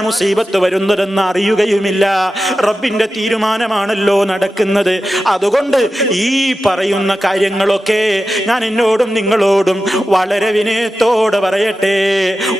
മുസീബത്ത് വരുന്നതെന്ന് അറിയുകയുമില്ല. റബ്ബിന്റെ തീരുമാനമാണല്ലോ നടക്കുന്നത്. അതുകൊണ്ട് ഈ പറയുന്ന കാര്യങ്ങളൊക്കെ ഞാൻ എന്നോടും നിങ്ങളോടും വളരെ വിനയത്തോടെ പറയട്ടെ.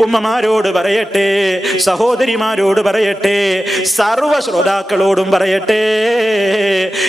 ഉമ്മമാരോട് പറയട്ടെ. സഹോദരിമാരോട് പറയട്ടെ. സർവ ശ്രോതാക്കളോടും പറയട്ടെ.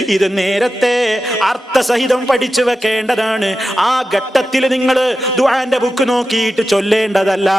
ഇത് നേരത്തെ അർത്ഥസഹിതം പഠിച്ചു വെക്കേണ്ടതാണ്. ആ ഘട്ടത്തിൽ നിങ്ങൾ ദുആന്റെ ബുക്ക് നോക്കിയിട്ട് ചൊല്ലേണ്ടതല്ല.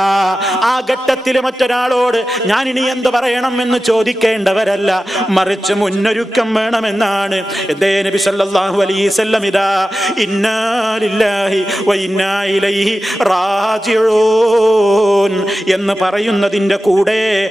ആ ഘട്ടത്തിൽ മറ്റൊരാളോട് ഞാൻ ഇനി എന്ത് പറയണം എന്ന് ചോദിക്കേണ്ടവരല്ല. മറിച്ച് മുന്നൊരുക്കം വേണമെന്നാണ്. എന്തേ നബി സല്ലല്ലാഹു അലൈഹി വസല്ലം ഇതാ? ഇന്നാ ലില്ലാഹി വ ഇന്നാ ഇലൈഹി റാജിഊൻ എന്ന് പറയുന്നതിന്റെ കൂടെ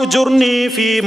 ഉജുർനി ഫീ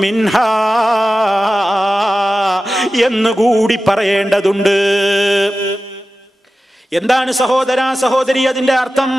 മിൻഹാ എന്നുകൂടി പറയേണ്ടതുണ്ട്. എന്താണ് സഹോദര സഹോദരി അതിന്റെ അർത്ഥം?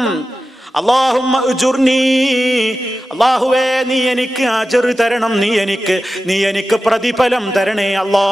അള്ളാഹുവേ നീ എനിക്ക് അജർ തരണം നീ എനിക്ക് നീ എനിക്ക് പ്രതിഫലം തരണേ അല്ലാ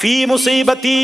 ഫീ മുസീബത്തി.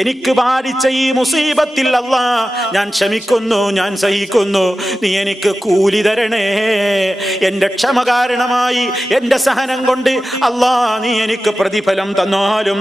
എനിക്ക് ബാധിച്ച ഈ മുസീബത്തിൽ അല്ലാ ഞാൻ ക്ഷമിക്കുന്നു ഞാൻ സഹിക്കുന്നു നീ എനിക്ക് കൂലി തരണേ. എന്റെ ക്ഷമ കാരണമായി എന്റെ സഹനം കൊണ്ട് അല്ലാ നീ എനിക്ക് പ്രതിഫലം തന്നാലും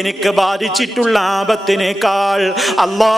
എനിക്ക് ബാധിച്ചിട്ടുള്ള ആപത്തിനേക്കാൾ അല്ലാ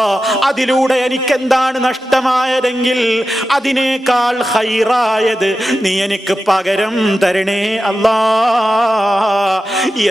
അതിലൂടെ എനിക്ക് എന്താണ് നഷ്ടമായതെങ്കിൽ അതിനേക്കാൾ ഹൈറായത് നീ എനിക്ക് പകരം തരണേ അല്ലാ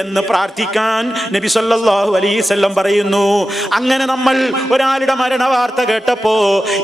എന്ന് പ്രാർത്ഥിക്കാൻ നബി സല്ലല്ലാഹു അലൈഹി വസല്ലം പറയുന്നു. അങ്ങനെ നമ്മൾ ഒരാളുടെ മരണ വാർത്ത കേട്ടപ്പോ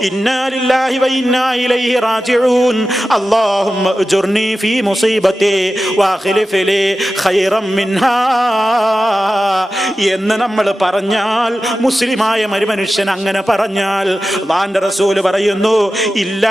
ഇന്നാലില്ലാഹി വ ഇന്നാ ഇലൈഹി റാജിഊൻ. അല്ലാഹുമ്മ ഉജുർനി ഫീ മുസീബത്തി വാഖ്ലിഫ് ലി ഖൈറം മിൻഹാ. എന്ന് നമ്മൾ പറഞ്ഞാൽ മുസ്ലിമായ മരുമനുഷ്യൻ അങ്ങനെ പറഞ്ഞാൽ അള്ളാന്റെ റസൂൽ പറയുന്നു ഇല്ല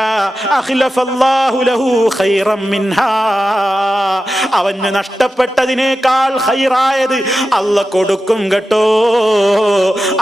അവന് നഷ്ടപ്പെട്ടതിനേക്കാൾ ഹൈറായത് അല്ല കൊടുക്കും കേട്ടോ.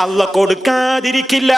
അല്ല കൊടുക്കാതിരിക്കില്ല.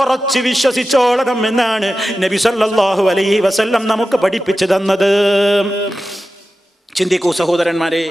ഉറച്ച് വിശ്വസിച്ചോളണം എന്നാണ് നബി സല്ലല്ലാഹു അലൈഹി വസല്ലം നമുക്ക് പഠിപ്പിച്ചു തന്നത്. ചിന്തിക്കൂ സഹോദരന്മാരെ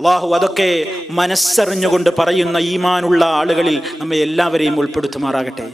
അള്ളാഹു അതൊക്കെ മനസ്സറിഞ്ഞുകൊണ്ട് പറയുന്ന ഈമാനുള്ള ആളുകളിൽ നമ്മെ എല്ലാവരെയും ഉൾപ്പെടുത്തുമാറാകട്ടെ.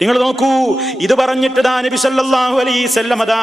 നിങ്ങൾ നോക്കൂ ഇത് പറഞ്ഞിട്ട് നബി സല്ലല്ലാഹു അലൈഹി വസല്ലം അതാ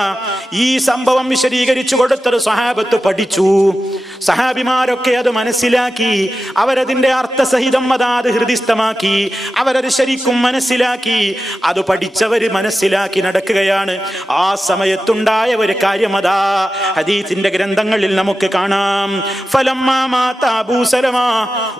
ഈ സംഭവം വിശദീകരിച്ചു കൊടുത്തൊരു സഹാബത്ത് പഠിച്ചു. സഹാബിമാരൊക്കെ അത് മനസ്സിലാക്കി അവരതിന്റെ അർത്ഥസഹിതം അതാ അത് ഹൃദിസ്ഥമാക്കി അവരത് ശരിക്കും മനസ്സിലാക്കി അത് പഠിച്ചവര് മനസ്സിലാക്കി നടക്കുകയാണ്. ആ സമയത്തുണ്ടായ ഒരു കാര്യം അതാ ഹദീസിന്റെ ഗ്രന്ഥങ്ങളിൽ നമുക്ക് കാണാം. ഫലം അബൂ സലമ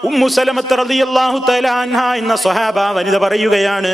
ഉമ്മു സലമത്ത് റളിയല്ലാഹു തആല അൻഹ എന്ന സ്വഹാബ വനിത പറയുകയാണ്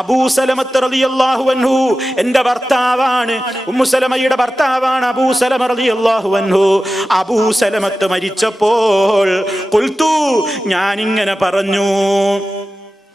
അബൂ സലമത്ത് റളിയല്ലാഹു അൻഹു എന്റെ ഭർത്താവാണ്. ഉമ്മു സലമയുടെ ഭർത്താവാണ് അബൂ സലമ റളിയല്ലാഹു അൻഹു. അബൂ സലമത്ത് മരിച്ചപ്പോൾ കുൽത്തു ഞാൻ ഇങ്ങനെ പറഞ്ഞു.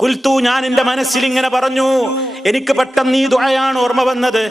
കുൽത്തു ഞാൻ എന്റെ മനസ്സിൽ ഇങ്ങനെ പറഞ്ഞു. എനിക്ക് പെട്ടെന്ന് ഈ ദുആയാണ് ഓർമ്മ വന്നത്.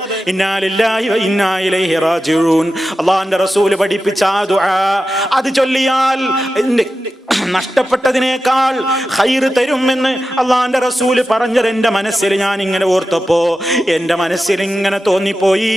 അള്ളാഹിന്റെ റസൂൽ പഠിപ്പിച്ച ആ ദുആ അത് ചൊല്ലിയാൽ നഷ്ടപ്പെട്ടതിനേക്കാൾ ഹൈറ് എന്ന് അള്ളാന്റെ റസൂൽ പറഞ്ഞത് എന്റെ മനസ്സിൽ ഞാൻ ഇങ്ങനെ ഓർത്തപ്പോ എന്റെ മനസ്സിൽ ഇങ്ങനെ തോന്നിപ്പോയി.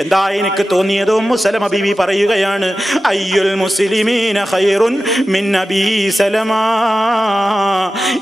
എന്താ എനിക്ക് തോന്നിയത്? മുസലമ ബിബി പറയുകയാണ് അയ്യുൽ മുസ്ലിമീന ഹൈറുൻ മിൻ അബീ സലമാ.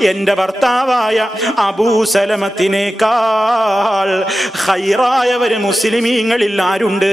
എന്റെ ഭർത്താവായ അബൂസലമത്തിനേക്കാൾ ഹൈറായവര് മുസ്ലിമീങ്ങളിൽ ആരുണ്ട്?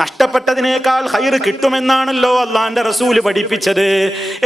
നഷ്ടപ്പെട്ടതിനേക്കാൾ ഹൈർ കിട്ടുമെന്നാണല്ലോ അള്ളാന്റെ റസൂൽ പഠിപ്പിച്ചത്.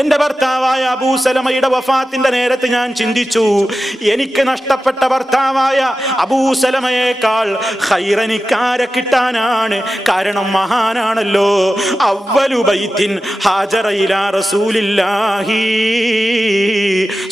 എന്റെ ഭർത്താവായ അബൂസലമയുടെ വഫാത്തിന്റെ നേരത്ത് ഞാൻ ചിന്തിച്ചു എനിക്ക് നഷ്ടപ്പെട്ട ഭർത്താവായ അബൂസലമയേക്കാൾ ഹൈറനിക്കാരെ കിട്ടാനാണ് കാരണം മഹാനാണല്ലോ. അവലു ബൈത്തിൻ ഹാജറയില റസൂലില്ലാഹി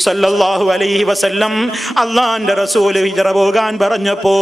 സല്ലല്ലാഹു അലൈഹി വസല്ലം. അള്ളാന്റെ റസൂൽ ഹിജറ പോകാൻ പറഞ്ഞപ്പോ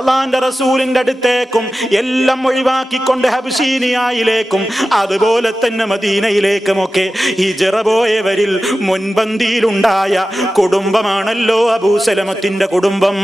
അള്ളാന്റെ റസൂലിന്റെ അടുത്തേക്കും എല്ലാം ഒഴിവാക്കിക്കൊണ്ട് ഹബ്സീനിയായിലേക്കും അതുപോലെ തന്നെ മദീനയിലേക്കുമൊക്കെ ഹിജറ പോയവരിൽ മുൻപന്തിയിലുണ്ടായ കുടുംബമാണല്ലോ അബൂസലമത്തിന്റെ കുടുംബം.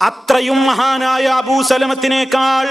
അത്രയും മഹാനായ അബൂസലമത്തിനേക്കാൾ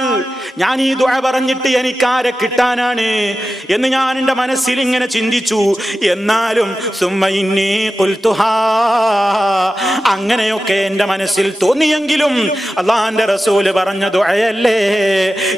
ഞാൻ ഈ ദുഴ പറഞ്ഞിട്ട് എനിക്കാരെ കിട്ടാനാണ് എന്ന് ഞാൻ എന്റെ മനസ്സിൽ ഇങ്ങനെ ചിന്തിച്ചു. എന്നാലും സുമ്മയിന്നേ കുൽത്തുഹാ അങ്ങനെയൊക്കെ എന്റെ മനസ്സിൽ തോന്നിയെങ്കിലും അള്ളാഹാന്റെ റസൂൽ പറഞ്ഞ ദുഴയല്ലേ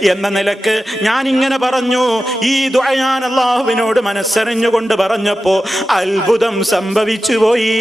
എന്ന നിലയ്ക്ക് ഞാൻ ഇങ്ങനെ പറഞ്ഞു. ഈ ദുഴ ഞാൻ അള്ളാഹുവിനോട് മനസ്സറിഞ്ഞുകൊണ്ട് പറഞ്ഞപ്പോ അത്ഭുതം സംഭവിച്ചു പോയി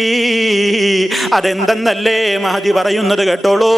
അതെന്തെന്നല്ലേ മഹതി പറയുന്നത് കേട്ടോളൂ.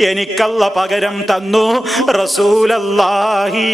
എനിക്കല്ല പകരം തന്നു റസൂലല്ലാഹി.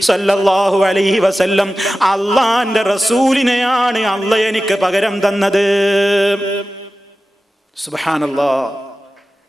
സല്ലല്ലാഹു അലൈഹി വസല്ലം. അള്ളാന്റെ റസൂലിനെയാണ് അല്ല എനിക്ക് പകരം തന്നത്. സുബാനല്ലാ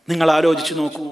നിങ്ങൾ ആലോചിച്ചു നോക്കൂ.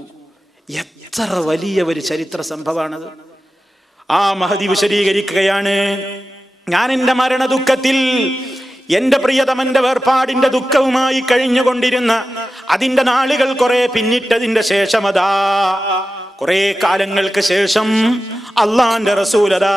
എത്ര വലിയ ഒരു ചരിത്ര സംഭവമാണത്. ആ മഹതി വിശദീകരിക്കുകയാണ്. ഞാൻ എന്റെ മരണ ദുഃഖത്തിൽ എന്റെ പ്രിയതമന്റെ വേർപാടിന്റെ ദുഃഖവുമായി കഴിഞ്ഞുകൊണ്ടിരുന്ന അതിന്റെ നാളുകൾ കുറെ പിന്നിട്ടതിന്റെ ശേഷം അതാ. കുറെ കാലങ്ങൾക്ക് ശേഷം അള്ളാന്റെ റസൂലതാ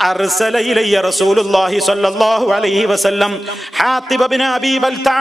അർസല ഇലയ്യ റസൂലുള്ളാഹി സ്വല്ലല്ലാഹു അലൈഹി വസല്ലം ഹാത്തിബ് ഇബ്നു അബീ ബൽതഅ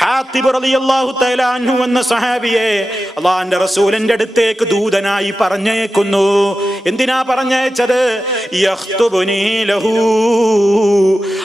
റളിയല്ലാഹു എന്ന സഹാബിയെ അള്ളാന്റെ റസൂലിന്റെ അടുത്തേക്ക് ദൂതനായി പറഞ്ഞേക്കുന്നു. എന്തിനാ പറഞ്ഞയച്ചത് യഖ്തുബുനി ലഹു.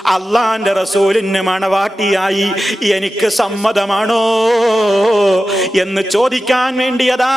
അള്ളാന്റെ റസൂലിന് മണവാട്ടിയായി എനിക്ക് സമ്മതമാണോ എന്ന് ചോദിക്കാൻ വേണ്ടിയതാ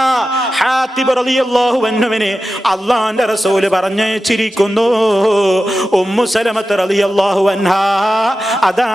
ഹാത്തിബ് റളിയല്ലാഹു അൻഹുവിനെ അള്ളാന്റെ റസൂൽ പറഞ്ഞയച്ചിരിക്കുന്നു ഉമ്മു സലമത്ത് റളിയല്ലാഹു അൻഹാ. അതാ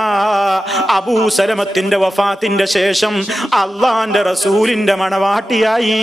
അബൂ സലമത്തിന്റെ വഫാത്തിന്റെ ശേഷം അള്ളാന്റെ റസൂലിന്റെ മണവാട്ടിയായി.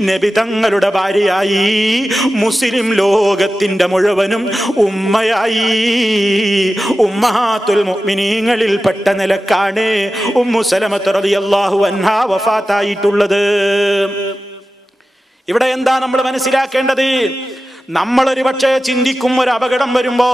നബി തങ്ങളുടെ ഭാര്യയായി. മുസ്ലിം ലോകത്തിന്റെ മുഴുവനും ഉമ്മയായി. ഉമ്മഹാത്തുൽ മുഅ്മിനീങ്ങളിൽ പെട്ട നിലക്കാണ് ഉമ്മു സലമത്ത് റളിയല്ലാഹു വഫാത്തായിട്ടുള്ളത്. ഇവിടെ എന്താ നമ്മൾ മനസ്സിലാക്കേണ്ടത്? നമ്മൾ ഒരു പക്ഷേ ചിന്തിക്കും ഒരു അപകടം വരുമ്പോ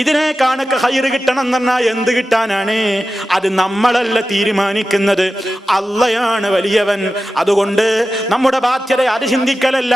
ഇതിനെ കാണക്ക് ഹൈറ് കിട്ടണം എന്ന് പറഞ്ഞാൽ എന്ത് കിട്ടാനാണ്? അത് നമ്മളല്ല തീരുമാനിക്കുന്നത്. അള്ളയാണ് വലിയവൻ. അതുകൊണ്ട് നമ്മുടെ ബാധ്യത അത് ചിന്തിക്കലല്ല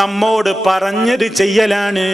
നമ്മോട് പറഞ്ഞത് ചെയ്യലാണ്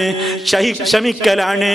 ക്ഷമിക്കലാണ്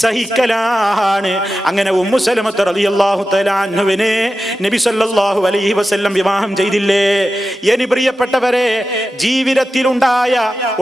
സഹിക്കലാണ്. അങ്ങനെ ഉമ്മുസലമത്ത് റളിയല്ലാഹു തആല നബി സല്ലല്ലാഹു അലൈഹി വസല്ലം വിവാഹം ചെയ്തില്ലേ? ഇനി പ്രിയപ്പെട്ടവരെ ജീവിതത്തിലുണ്ടായ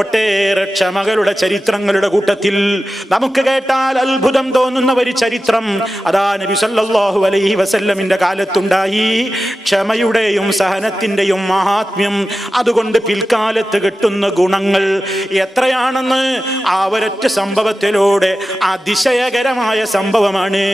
ഒട്ടേറെ ക്ഷമകളുടെ ചരിത്രങ്ങളുടെ കൂട്ടത്തിൽ നമുക്ക് കേട്ടാൽ അത്ഭുതം തോന്നുന്ന ഒരു ചരിത്രം. അതാ നബി സല്ലല്ലാഹു അലൈഹി വസല്ലമിന്റെ കാലത്തുണ്ടായി. ക്ഷമയുടെയും സഹനത്തിന്റെയും മഹാത്മ്യം അതുകൊണ്ട് പിൽക്കാലത്ത് കിട്ടുന്ന ഗുണങ്ങൾ എത്രയാണെന്ന് ആ ഒരൊറ്റ സംഭവത്തിലൂടെ അതിശയകരമായ സംഭവമാണ്.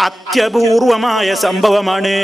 അത്യപൂർവമായ സംഭവമാണ്.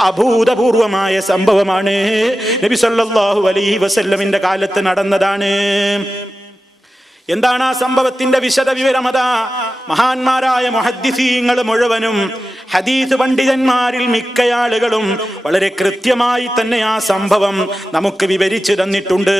അഭൂതപൂർവമായ സംഭവമാണ്. നബി സല്ലല്ലാഹു അലൈഹി വസല്ലമിന്റെ കാലത്ത് നടന്നതാണ്. എന്താണ് ആ സംഭവത്തിന്റെ വിശദ വിവരം അതാ മഹാന്മാരായ മുഹദ്ദിസീങ്ങൾ മുഴുവനും ഹദീസ് പണ്ഡിതന്മാരിൽ മിക്കയാളുകളും വളരെ കൃത്യമായി തന്നെ ആ സംഭവം നമുക്ക് വിവരിച്ചു തന്നിട്ടുണ്ട്.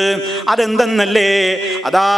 അതെന്തെന്നല്ലേ? അതാ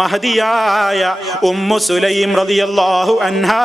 മഹദിയായ ഉമ്മു സുലൈം റളിയല്ലാഹു അൻഹാ.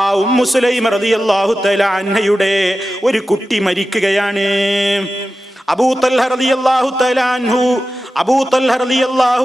ആ ഉമ്മു സുലൈം റളിയല്ലാഹു തആല അൻഹയുടെ ഒരു കുട്ടി മരിക്കുകയാണ്. അബൂ തൽഹ റളിയല്ലാഹു തആല അൻഹു അബൂ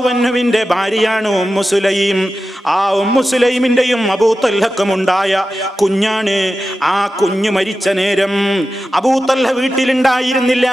അൻഹുവിന്റെ ഭാര്യയാണ് ഉമ്മു സുലൈം. ആ ഉമ്മു സുലൈമിന്റെയും അബൂ തൽഹക്കും ഉണ്ടായ കുഞ്ഞാണ്. ആ കുഞ്ഞ് മരിച്ച നേരം അബൂ തൽഹ വീട്ടിലുണ്ടായിരുന്നില്ല.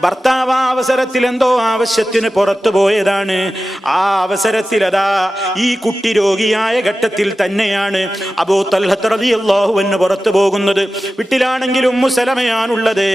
ഭർത്താവ് ആ അവസരത്തിൽ എന്തോ ആവശ്യത്തിന് പുറത്തു പോയതാണ്. ആ അവസരത്തിൽ അതാ ഈ കുട്ടി രോഗിയായ ഘട്ടത്തിൽ തന്നെയാണ് അബൂ തൽഹത്ത് റളിയല്ലാഹു അൻഹു പുറത്തു പോകുന്നത്. വീട്ടിലാണെങ്കിൽ ഉമ്മു സലമയാണുള്ളത്.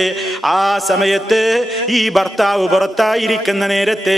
ആ സമയത്ത് ഈ ഭർത്താവ് പുറത്തായിരിക്കുന്ന നേരത്ത്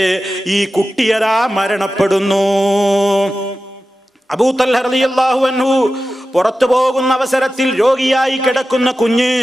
ഈ കുട്ടിയരാ മരണപ്പെടുന്നു. അബൂ തൽഹ റളിയല്ലാഹു അൻഹു പുറത്തു പോകുന്ന അവസരത്തിൽ രോഗിയായി കിടക്കുന്ന കുഞ്ഞ്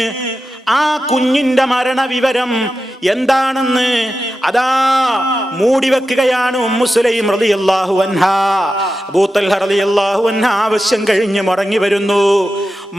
ആ കുഞ്ഞിന്റെ മരണ വിവരം എന്താണെന്ന് അതാ മൂടിവെക്കുകയാണ് ഉമ്മുസുലൈം റളിയല്ലാഹു അൻഹാ. അബൂ തൽഹ റളിയല്ലാഹു അൻഹ ആവശ്യം കഴിഞ്ഞ് മടങ്ങി വരുന്നു.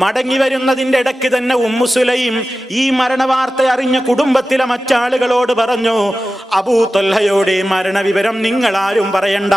മടങ്ങി വരുന്നതിന്റെ ഇടയ്ക്ക് തന്നെ ഉമ്മുസുലൈം ഈ മരണവാർത്ത അറിഞ്ഞ കുടുംബത്തിലെ മറ്റാളുകളോട് പറഞ്ഞു അബൂ തൊല്ലയോട് മരണവിവരം നിങ്ങൾ ആരും പറയണ്ട.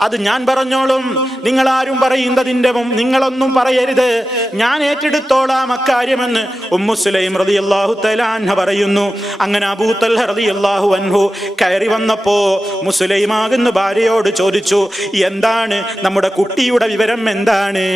അത് ഞാൻ പറഞ്ഞോളും. നിങ്ങൾ ആരും പറയുന്നതിന്റെ നിങ്ങളൊന്നും പറയരുത്. ഞാൻ ഏറ്റെടുത്തോളാം അക്കാര്യമെന്ന് ഉമ്മുസുലൈം റളിയല്ലാഹു തലാൻഹ പറയുന്നു. അങ്ങനെ അബൂ തല്ല റളിയല്ലാഹു അൻഹു കയറി വന്നപ്പോ മുസുലൈമാകുന്ന ഭാര്യയോട് ചോദിച്ചു എന്താണ്? നമ്മുടെ കുട്ടിയുടെ വിവരം എന്താണ്?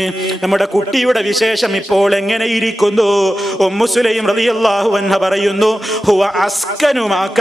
നമ്മുടെ കുട്ടിയുടെ വിശേഷം ഇപ്പോൾ എങ്ങനെ ഇരിക്കുന്നു? മുസുലൈം റളിയല്ലാഹു അൻഹ പറയുന്നു ഹുവ അസ്കനുമാക്കാൻ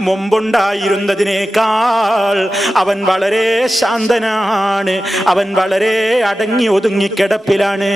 മുമ്പുണ്ടായിരുന്നതിനേക്കാൾ അവൻ വളരെ ശാന്തനാണ് അവൻ വളരെ അടങ്ങി ഒതുങ്ങി കിടപ്പിലാണ്.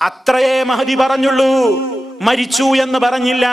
അത്രയേ മഹതി പറഞ്ഞുള്ളൂ. മരിച്ചു എന്ന് പറഞ്ഞില്ല.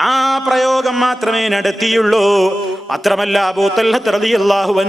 ആ പ്രയോഗം മാത്രമേ നടത്തിയുള്ളൂ. മാത്രമല്ല അബൂത്തല്ലാഹു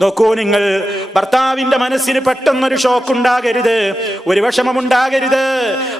നോക്കൂ നിങ്ങൾ ഭർത്താവിന്റെ മനസ്സിന് പെട്ടെന്നൊരു ഷോക്ക് ഉണ്ടാകരുത് ഒരു വിഷമം ഉണ്ടാകരുത്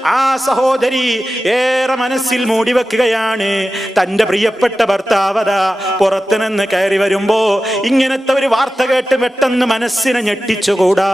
ആ സഹോദരി ഏറെ മനസ്സിൽ മൂടി വെക്കുകയാണ്. തന്റെ പ്രിയപ്പെട്ട ഭർത്താവത അതാ പുറത്തുനിന്ന് കയറി വരുമ്പോ ഇങ്ങനത്തെ ഒരു വാർത്ത കേട്ട് പെട്ടെന്ന് മനസ്സിനെ ഞെട്ടിച്ചുകൂടാ.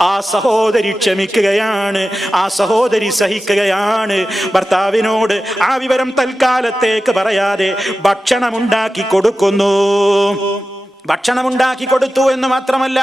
ആ സഹോദരി ക്ഷമിക്കുകയാണ് ആ സഹോദരി സഹിക്കുകയാണ്. ഭർത്താവിനോട് ആ വിവരം തൽക്കാലത്തേക്ക് പറയാതെ ഭക്ഷണമുണ്ടാക്കി കൊടുക്കുന്നു. ഭക്ഷണമുണ്ടാക്കി കൊടുത്തു എന്ന് മാത്രമല്ല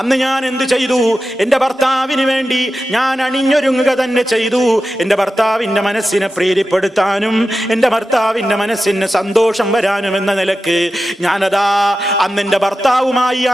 അന്ന് ഞാൻ എന്ത് ചെയ്തു? എന്റെ ഭർത്താവിന് വേണ്ടി ഞാൻ അണിഞ്ഞൊരുങ്ങുക തന്നെ ചെയ്തു. എന്റെ ഭർത്താവിന്റെ മനസ്സിനെ പ്രീതിപ്പെടുത്താനും എന്റെ ഭർത്താവിന്റെ മനസ്സിന് സന്തോഷം വരാനും എന്ന നിലയ്ക്ക് ഞാനതാ അന്ന് എന്റെ ഭർത്താവുമായി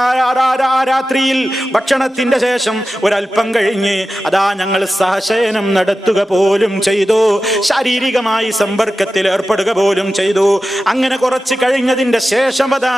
രാത്രിയിൽ ഭക്ഷണത്തിന്റെ ശേഷം ഒരല്പം കഴിഞ്ഞ് അതാ ഞങ്ങൾ സഹശയനം നടത്തുക പോലും ചെയ്തു. ശാരീരികമായി സമ്പർക്കത്തിൽ ഏർപ്പെടുക പോലും ചെയ്തു. അങ്ങനെ കുറച്ച് കഴിഞ്ഞതിന്റെ ശേഷം അതാ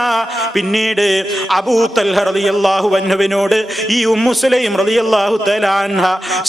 പിന്നീട് അബൂ തൽഹ റളിയല്ലാഹു അൻഹുവിനോട് ഈ ഉമ്മുസുലൈം റളിയല്ലാഹു തആലാൻഹ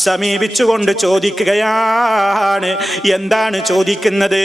സമീപിച്ചുകൊണ്ട് ചോദിക്കുകയാണ്. എന്താണ് ചോദിക്കുന്നത്?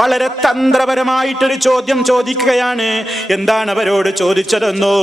വളരെ തന്ത്രപരമായിട്ടൊരു ചോദ്യം ചോദിക്കുകയാണ്. എന്താണ് അവരോട് ചോദിച്ചതെന്നോ?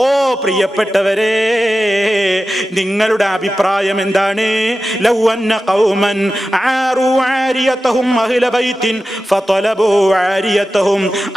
ഓ പ്രിയപ്പെട്ടവരെ നിങ്ങളുടെ അഭിപ്രായം എന്താണ്?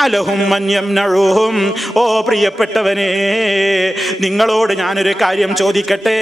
അലഹും ഓ പ്രിയപ്പെട്ടവനെ നിങ്ങളോട് ഞാനൊരു കാര്യം ചോദിക്കട്ടെ?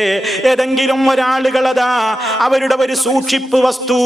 ഏതെങ്കിലും ഒരാളുകളതാ അവരുടെ ഒരു സൂക്ഷിപ്പ് വസ്തു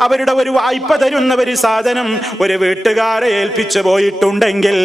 അവരുടെ ഒരു വായ്പ തരുന്ന ഒരു സാധനം ഒരു വീട്ടുകാരെ ഏൽപ്പിച്ചു പോയിട്ടുണ്ടെങ്കിൽ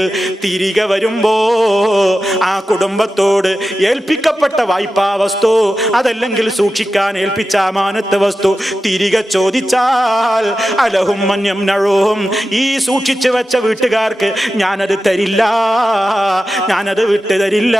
തിരികെ വരുമ്പോ ആ കുടുംബത്തോട് ഏൽപ്പിക്കപ്പെട്ട വായ്പാ വസ്തു അതല്ലെങ്കിൽ സൂക്ഷിക്കാൻ ഏൽപ്പിച്ച അമാനത്ത് വസ്തു തിരികെ ചോദിച്ചാൽ അലഹും മഞ്ഞം നഴുവും. ഈ സൂക്ഷിച്ചു വെച്ച വീട്ടുകാർക്ക് ഞാനത് തരില്ല ഞാനത് വിട്ടു തരില്ല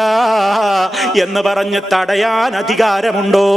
എന്ന് പറഞ്ഞ് തടയാൻ അധികാരമുണ്ടോ?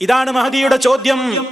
ഇതാണ് മഹദിയുടെ ചോദ്യം.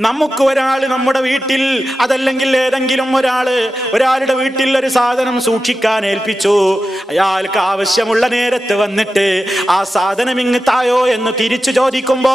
നമുക്ക് ഒരാൾ നമ്മുടെ വീട്ടിൽ അതല്ലെങ്കിൽ ഏതെങ്കിലും ഒരാൾ ഒരാളുടെ വീട്ടിൽ ഒരു സാധനം സൂക്ഷിക്കാൻ ഏൽപ്പിച്ചു. അയാൾക്ക് ആവശ്യമുള്ള നേരത്ത് വന്നിട്ട് ആ സാധനം ഇങ്ങ് തായോ എന്ന് തിരിച്ചു ചോദിക്കുമ്പോ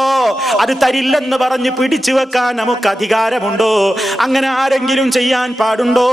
അത് തരില്ലെന്ന് പറഞ്ഞ് പിടിച്ചു വെക്കാൻ നമുക്ക് അധികാരമുണ്ടോ? അങ്ങനെ ആരെങ്കിലും ചെയ്യാൻ പാടുണ്ടോ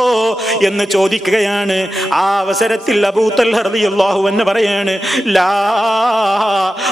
എന്ന് ചോദിക്കുകയാണ്. ആ അവസരത്തിൽ അബൂത്തൽ ഹർദിയുള്ളാഹു എന്ന് പറയാണ് ലാ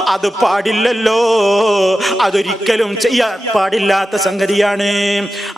അത് പാടില്ലല്ലോ. അതൊരിക്കലും ചെയ്യാൻ പാടില്ലാത്ത സംഗതിയാണ്.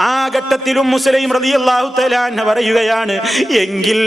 ആ ഘട്ടത്തിലും മുസ്ലിം അള്ളാഹു തലാന്ന പറയുകയാണ് എങ്കിൽ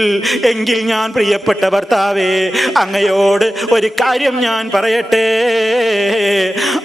എങ്കിൽ ഞാൻ പ്രിയപ്പെട്ട ഭർത്താവേ അങ്ങയോട് ഒരു കാര്യം ഞാൻ പറയട്ടെ.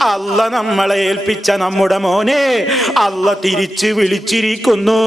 അല്ല നമ്മളെ ഏൽപ്പിച്ച നമ്മുടെ മോനെ അല്ല തിരിച്ച് വിളിച്ചിരിക്കുന്നു.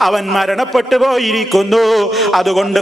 അവൻ മരണപ്പെട്ടു പോയിരിക്കുന്നു. അതുകൊണ്ട്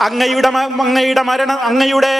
അങ്ങയുടെ അങ്ങയുടെ മരണം അങ്ങയുടെ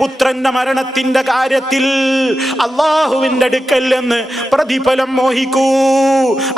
പുത്രന്റെ മരണത്തിന്റെ കാര്യത്തിൽ അള്ളാഹുവിന്റെ അടുക്കൽ നിന്ന് പ്രതിഫലം മോഹിക്കൂ.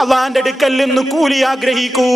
അള്ളാന്റെ അടുക്കൽ നിന്ന് കൂലി ആഗ്രഹിക്കൂ.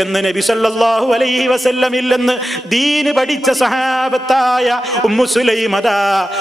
എന്ന് നബി സല്ലല്ലാഹു അലൈഹി വസല്ലമില്ലെന്ന് ദീന് പഠിച്ച സഹാബത്തായ ഉമ്മു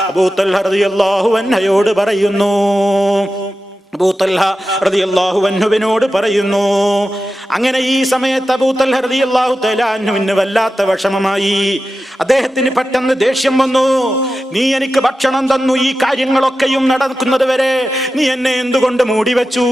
അബൂ തൽഹ റളിയല്ലാഹു അൻഹയോട് പറയുന്നു. ോട് പറയുന്നു അങ്ങനെ ഈ സമയത്ത് അൻഹുവിന് വല്ലാത്ത വിഷമമായി. അദ്ദേഹത്തിന് പെട്ടെന്ന് ദേഷ്യം വന്നു. നീ എനിക്ക് ഭക്ഷണം തന്നു. ഈ കാര്യങ്ങളൊക്കെയും നടക്കുന്നത് വരെ നീ എന്നെ എന്തുകൊണ്ട് മൂടി വെച്ചു?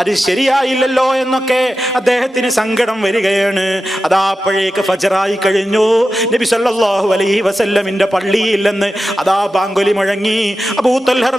അത് ശരിയായില്ലല്ലോ എന്നൊക്കെ അദ്ദേഹത്തിന് സങ്കടം വരികയാണ്. അതാ അപ്പോഴേക്ക് ഫജറായി കഴിഞ്ഞു. നബി സല്ലല്ലാഹു അലൈഹി വസല്ലമിന്റെ പള്ളിയിൽ നിന്ന് അതാ ബാങ്കുലി മുഴങ്ങി. അബൂത്തൽഹു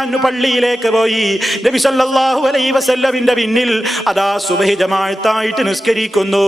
അൻഹു പള്ളിയിലേക്ക് പോയി. നബി സല്ലല്ലാഹു അലൈഹി വസല്ലമിന്റെ പിന്നിൽ അതാ സുബഹി ജമാഅത്തായിട്ട് നിസ്കരിക്കുന്നു.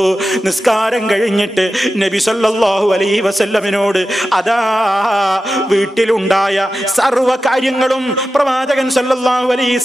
നിസ്കാരം കഴിഞ്ഞിട്ട് നബി സല്ലല്ലാഹു അലൈഹി വസല്ലമിനോട് അതാ വീട്ടിലുണ്ടായ സർവ കാര്യങ്ങളും പ്രവാചകൻ സല്ലല്ലാഹു അലൈഹി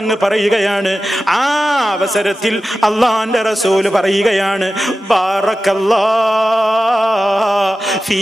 അങ്ങ് പറയുകയാണ്. ആ അവസരത്തിൽ അള്ളാന്റെ റസൂൽ പറയുകയാണ് ബാറക്കല്ലാ ഫീ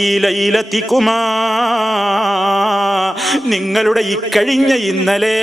നിങ്ങളുടെ ഈ കഴിഞ്ഞ ഇന്നലെ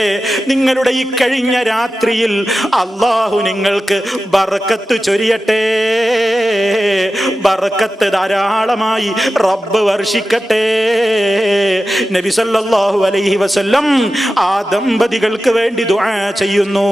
നിങ്ങളുടെ ഈ കഴിഞ്ഞ രാത്രിയിൽ അള്ളാഹു നിങ്ങൾക്ക് ബറക്കത്ത് ചൊരിയട്ടെ. ബറക്കത്ത് ധാരാളമായി റബ്ബ് വർഷിക്കട്ടെ. നബി സല്ലല്ലാഹു അലൈഹി വസല്ലം ആ ദമ്പതികൾക്ക് വേണ്ടി ദുആ ചെയ്യുന്നു.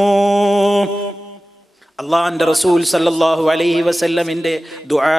അള്ളാഹിന്റെ റസൂൽ സല്ലല്ലാഹു അലൈഹി വസല്ലമിന്റെ ദുആ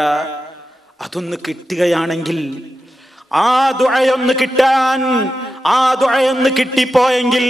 അതൊന്ന് കിട്ടുകയാണെങ്കിൽ ആ ദുആയൊന്ന് കിട്ടാൻ ആ ദുആയൊന്ന് കിട്ടിപ്പോയെങ്കിൽ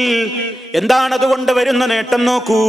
എന്താണ് അതുകൊണ്ട് വരുന്ന നേട്ടം നോക്കൂ?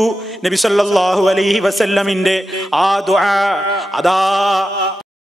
നബി സല്ലല്ലാഹു അലൈഹി വസല്ലമിന്റെ ആ ദുആ അതാ